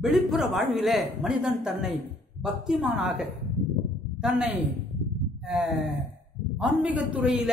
வெளிப்புற வாழ்விலே மனிதன் தன்னை பக்திமானாக தன்னை அஹ், துறையில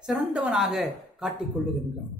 சிறந்தவனாக காட்டிக்கொள்ளுகின்றான்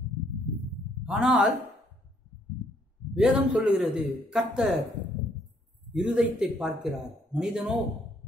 ஆனால் வேதம் சொல்லுகிறது கர்த்தர் இருதயத்தை பார்க்கிறார் மனிதனோ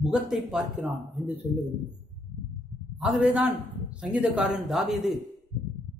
முகத்தை பார்க்கிறான் என்று சொல்லுகின்றார். ஆகவேதான் சங்கீதக்காரன் தாவீது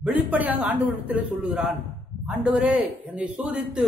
வெளிப்படையாக ஆண்டவரிடத்தில் சொல்லுகிறான் ஆண்டவரே என்னை சோதித்து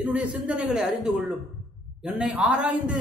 என்னுடைய சிந்தனைகளை அறிந்து கொள்ளும். என்னை ஆராய்ந்து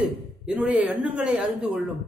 என்னுடைய எண்ணங்களை அறிந்து கொள்ளும்.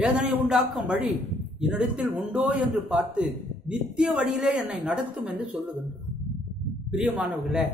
வேதனை உண்டாக்கும் வழி என்னிடத்தில் உண்டோ என்று பார்த்து நித்திய வழியிலே என்னை நடத்தும் என்று சொல்லுகின்றார். பிரியமானவர்களே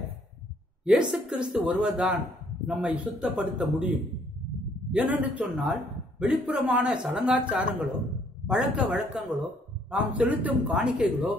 இயேசு கிறிஸ்து ஒருவர்தான் நம்மை சுத்தப்படுத்த முடியும். ஏனென்று சொன்னால் வெளிப்புறமான சடங்காச்சாரங்களோ பழக்க வழக்கங்களோ நாம் செலுத்தும் காணிக்கைகளோ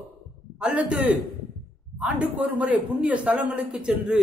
அல்லது ஆண்டுக்கு ஒரு முறை புண்ணிய ஸ்தலங்களுக்கு சென்று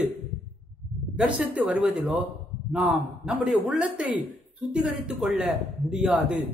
தரிசித்து வருவதிலோ நாம் நம்முடைய உள்ளத்தை சுத்திகரித்து கொள்ள முடியாது.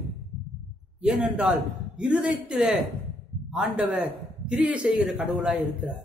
ஏனென்றால் இருதயத்திலே ஆண்டவர் கிரியை செய்கிற கடவுளாய் இருக்கிறார்.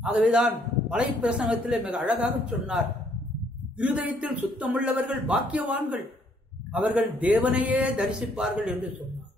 ஆகவேதான் பழைய பிரசங்கத்திலே மிக அழகாக சொன்னார். இருதயத்தில் சுத்தமுள்ளவர்கள் பாக்கியவான்கள். அவர்கள் தேவனையே தரிசிப்பார்கள் என்று சொன்னார்.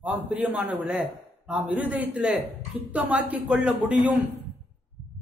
ஆம் பிரியமானவர்களே நாம் இருதயத்திலே சுத்தமாக்கிக் கொள்ள முடியும்.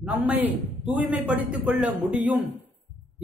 நம்மை தூய்மைப்படுத்திக் கொள்ள முடியும்.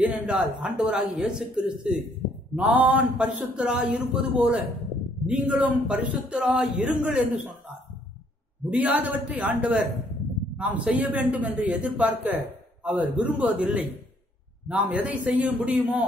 ஏனென்றால் ஆண்டவராகிய இயேசு கிறிஸ்து நான் பரிசுத்தராய் இருப்பது போல நீங்களும் பரிசுத்தராய் இருங்கள் என்று சொன்னார். முடியாதவற்றை ஆண்டவர் நாம் செய்ய வேண்டும் என்று எதிர்பார்க்க அவர் விரும்புவதில்லை. நாம் எதை செய்ய முடியுமோ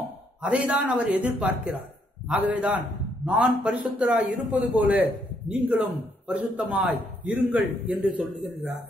அதை தான் அவர் எதிர்பார்க்கிறார். ஆகவேதான் நான் பரிசுத்தராய் இருப்பது போல நீங்களும் பரிசுத்தமாய் இருங்கள் என்று சொல்லுகின்றார்.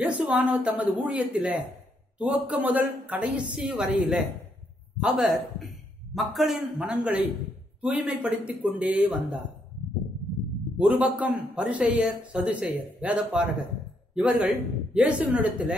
இயேசுவானவர் தமது ஊழியத்தில் துவக்க முதல் கடைசி வரையில அவர் மக்களின் மனங்களை தூய்மைப்படுத்திக் கொண்டே வந்தார். ஒரு பக்கம் பரிசெயர் சதுசெயர் வேதப்பாரகர். இவர்கள் இயேசுவினிடத்தில்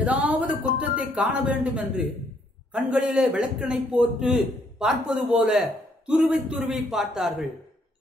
ஏதாவது குற்றத்தை காண வேண்டும் என்று கண்களிலே விளக்கினை போட்டு பார்ப்பது போல துருவி துருவி பார்த்தார்கள்.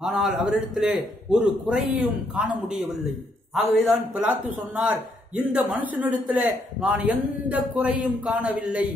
ஆனால் அவரிடத்திலே ஒரு குறையையும் காண முடியவில்லை. ஆகவேதான் பிலாத்து சொன்னார் இந்த மனுஷனிடத்தில் நான் எந்த குறையும் காணவில்லை.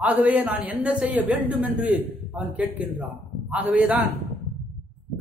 ஆகவே நான் என்ன செய்ய வேண்டும் என்று அவன் கேட்கின்றான். ஆகவேதான்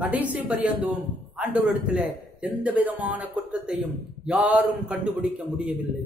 கடைசி பரியந்தவும் ஆண்டவரிடத்தில் எந்த விதமான குற்றத்தையும் யாரும் கண்டுபிடிக்க முடியவில்லை.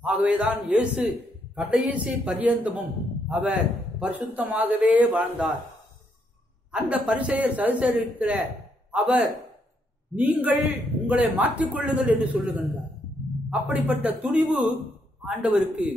ஆகவேதான் இயேசு கடைசி பரியந்தமும் அவர் பரிசுத்தமாகவே வாழ்ந்தார். அந்த பரிசெயர் சரிசரிக்கிற அவர் நீங்கள் உங்களை மாற்றிக்கொள்ளுங்கள் என்று சொல்லுகின்றார். அப்படிப்பட்ட துணிவு ஆண்டவருக்கு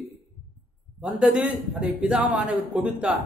வந்தது அதை பிதாவானவர் கொடுத்தார்.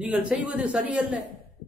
நீங்கள் செய்வது சரியல்ல.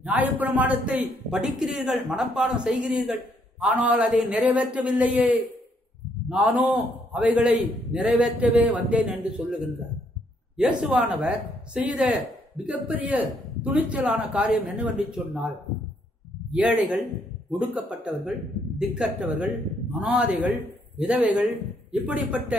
நியாயப்பிரமாணத்தை படிக்கிறீர்கள் மனப்பாடம் செய்கிறீர்கள் ஆனால் அதை நிறைவேற்றவில்லையே. நானோ அவைகளை நிறைவேற்றவே வந்தேன் என்று சொல்லுகின்றார். இயேசுவானவர் செய்த மிகப்பெரிய துணிச்சலான காரியம் என்னவென்று சொன்னால் ஏழைகள் ஒடுக்கப்பட்டவர்கள் திக்கற்றவர்கள் அனாதைகள் விதவைகள் இப்படிப்பட்ட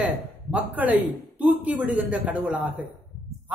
மக்களை தூக்கி விடுகின்ற கடவுளாக.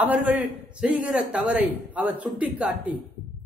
அவர்கள் செய்கிற தவறை அவர் சுட்டிக்காட்டி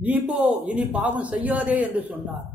நீ போ இனி பாவம் செய்யாதே என்று சொன்னார்.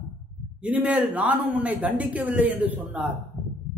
இனிமேல் நானும் உன்னை தண்டிக்கவில்லை என்று சொன்னார்.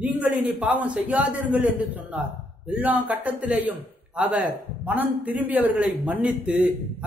நீங்கள் இனி பாவம் செய்யாதீர்கள் என்று சொன்னார். எல்லா கட்டத்திலேயும் அவர் மனம் திரும்பியவர்களை மன்னித்து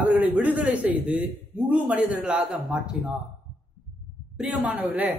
அவர்களை விடுதலை செய்து முழு மனிதர்களாக மாற்றினார். பிரியமானவர்களே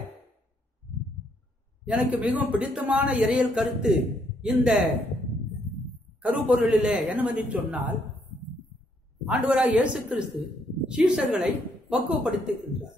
எனக்கு மிகவும் பிடித்தமான இறையல் கருத்து இந்த கருப்பொருளிலே என்னவென்று சொன்னால் ஆண்டவராக இயேசு கிறிஸ்து சீஷர்களை பக்குவப்படுத்துகின்றார்.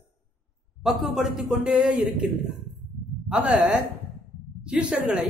பக்குவப்படுத்திக் கொண்டே இருக்கின்றார். அவர் சீஷர்களை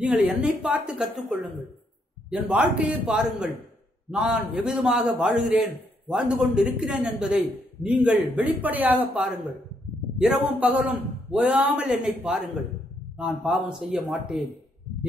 நீங்கள் என்னை பார்த்து கற்றுக்கொள்ளுங்கள். என் வாழ்க்கையை பாருங்கள். நான் எவ்விதமாக வாழுகிறேன் வாழ்ந்து கொண்டு இருக்கிறேன் என்பதை நீங்கள் வெளிப்படையாக பாருங்கள். இரவும் பகலும் ஓயாமல் என்னை பாருங்கள். நான் பாவம் செய்ய மாட்டேன்.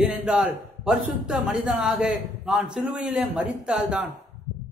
ஏனென்றால் பரிசுத்த மனிதனாக நான் சிலுவையிலே மறித்தால்தான்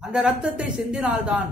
அந்த இரத்தத்தை சிந்தினால்தான்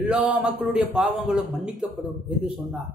எல்லா மக்களுடைய பாவங்களும் மன்னிக்கப்படும் என்று சொன்னார்.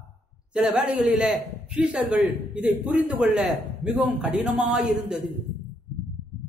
சில வேளைகளிலே சீஷர்கள் இதை புரிந்து கொள்ள மிகவும் கடினமாயிருந்தது.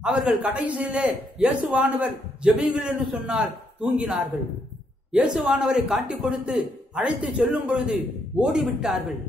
அவர்கள் கடைசியிலே இயேசுவானவர் ஜெபிங்கள் என்று சொன்னார் தூங்கினார்கள். இயேசுவானவரை காட்டிக் கொடுத்து அழைத்து செல்லும் பொழுது ஓடிவிட்டார்கள்.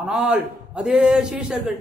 ஆனால் அதே சீஷர்கள்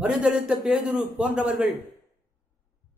மறுதளித்த பேதுரு போன்றவர்கள்.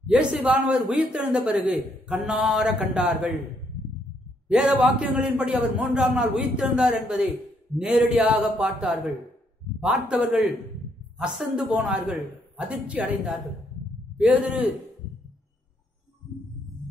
இயேசுவானவர் உயிர்த்தெழுந்த பிறகு கண்ணார கண்டார்கள். வேத வாக்கியங்களின்படி அவர் மூன்றாம் நாள் உயிர்த்தெழுந்தார் என்பதை நேரடியாக பார்த்தார்கள். பார்த்தவர்கள் அசந்து போனார்கள் அதிர்ச்சி அடைந்தார்கள். பேதுரு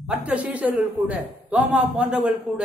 மற்ற சீசர்கள் கூட தோமா போன்றவர்கள் கூட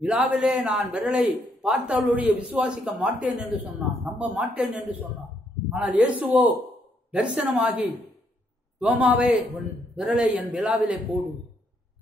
விழாவிலே நான் விரலை பார்த்தவளுடைய விசுவாசிக்க மாட்டேன் என்று சொன்னான். நம்ப மாட்டேன் என்று சொன்னான். ஆனால் இயேசுவோ தரிசனமாகி தோமாவே உன் விரலை என் விழாவிலே போடு.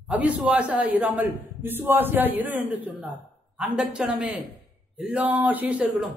அவிசுவாசா இராமல் விசுவாசியா இரு என்று சொன்னார். அந்த க்ஷணமே எல்லா சீசர்களும்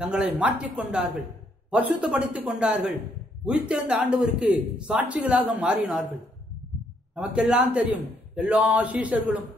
தங்களை மாற்றிக்கொண்டார்கள் பரிசுத்தப்படுத்திக் கொண்டார்கள் உயிர்த்தேர்ந்த ஆண்டவருக்கு சாட்சிகளாக மாறினார்கள். நமக்கெல்லாம் தெரியும் எல்லா சீஷர்களும்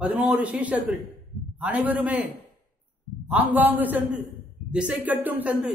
பதினோரு சீஷர்கள் அனைவருமே ஆங்காங்கு சென்று திசை கட்டும் சென்று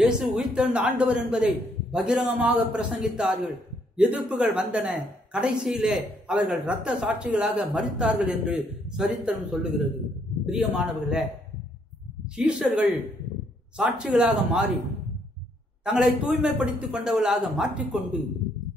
இயேசு உயிர்த்தெழுந்த ஆண்டவர் என்பதை பகிரங்கமாக பிரசங்கித்தார்கள். எதிர்ப்புகள் வந்தன. கடைசியிலே அவர்கள் இரத்த சாட்சிகளாக மறித்தார்கள் என்று சரித்திரம் சொல்லுகிறது. பிரியமானவர்களே சீஷர்கள் சாட்சிகளாக மாறி தங்களை தூய்மைப்படுத்திக் கொண்டவர்களாக மாற்றிக்கொண்டு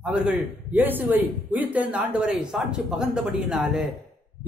அவர்கள் இயேசுவை உயிர்த்தெழுந்த ஆண்டவரை சாட்சி பகர்ந்தபடியினாலே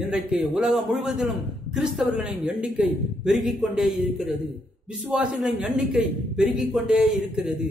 இன்றைக்கு உலகம் முழுவதிலும் கிறிஸ்தவர்களின் எண்ணிக்கை பெருகிக் கொண்டே இருக்கிறது. விசுவாசிகளின் எண்ணிக்கை பெருகிக் கொண்டே இருக்கிறது.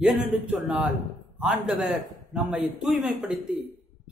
ஏனென்று சொன்னால் ஆண்டவர் நம்மை தூய்மைப்படுத்தி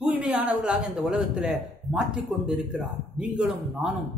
தூய்மையானவர்களாக இந்த உலகத்தில் மாற்றிக்கொண்டு இருக்கிறார் நீங்களும் நானும்.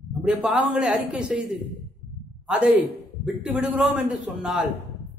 நம்முடைய பாவங்களை அறிக்கை செய்து அதை விட்டு விடுகிறோம் என்று சொன்னால்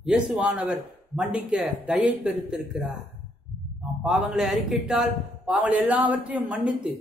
இயேசுவானவர் மன்னிக்க தயை பெருத்திருக்கிறார் நாம் பாவங்களை அறிக்கையிட்டால் பாவங்கள் எல்லாவற்றையும் மன்னித்து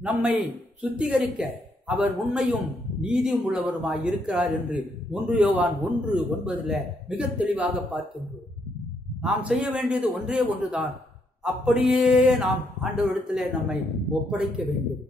நம்மை சுத்திகரிக்க அவர் உண்மையும் நீதியும் உள்ளவருமாய் இருக்கிறார் என்று ஒன்று யோவான் ஒன்று ஒன்பதில் மிக தெளிவாக பார்க்கின்றோம். நாம் செய்ய வேண்டியது ஒன்றே ஒன்றுதான். அப்படியே நாம் ஆண்டவரிடத்திலே நம்மை ஒப்படைக்க வேண்டும்.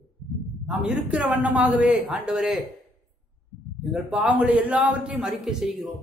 நாம் இருக்கிற வண்ணமாகவே ஆண்டவரே எங்கள் பாவங்களை எல்லாவற்றையும் அறிக்கை செய்கிறோம்.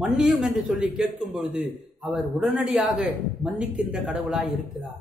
மன்னியும் என்று சொல்லி கேட்கும் பொழுது அவர் உடனடியாக மன்னிக்கின்ற கடவுளாய் இருக்கிறார்.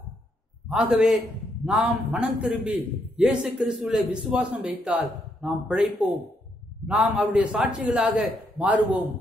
ஆகவே நாம் மனம் திரும்பி இயேசு கிறிஸ்துவிலே விசுவாசம் வைத்தால் நாம் பிழைப்போம். நாம் அவருடைய சாட்சிகளாக மாறுவோம்.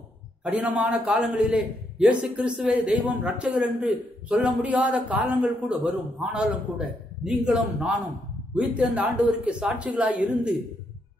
கடினமான காலங்களிலே இயேசு கிறிஸ்துவே தெய்வம் ரட்சகர் என்று சொல்ல முடியாத காலங்கள் கூட வரும். ஆனாலும் கூட நீங்களும் நானும் உயிர்த்தெழுந்த ஆண்டவருக்கு சாட்சிகளாய் இருந்து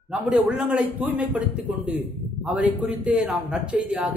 நம்முடைய உள்ளங்களை தூய்மைப்படுத்திக் கொண்டு அவரை குறித்தே நாம் நற்செய்தியாக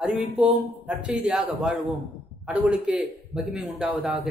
அறிவிப்போம் நற்செய்தியாக வாழ்வோம். கடவுளுக்கே மகிமை உண்டாவதாக.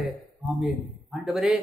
ஆமேன். ஆண்டவரே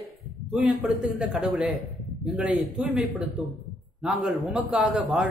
தூய்மைப்படுத்துகின்ற கடவுளே எங்களை தூய்மைப்படுத்தும். நாங்கள் உமக்காக வாழ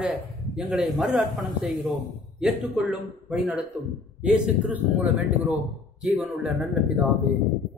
எங்களை மறு அர்ப்பணம் செய்கிறோம். ஏற்றுக்கொள்ளும் வழிநடத்தும். இயேசு கிறிஸ்து மூலம் வேண்டுகிறோம். ஜீவனுள்ள நல்ல பிதாவே.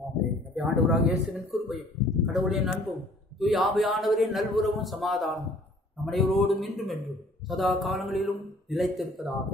ஆமே அப்படி ஆண்டவராக இயேசுவின் கிருபையும் கடவுளின் அன்பும் தூய் ஆவையானவரின் நல்வுறவும் சமாதானம் நம்மனைவரோடும் இன்றும் என்றும் சதா காலங்களிலும் நிலைத்திருப்பதாக.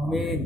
ஆமேன்.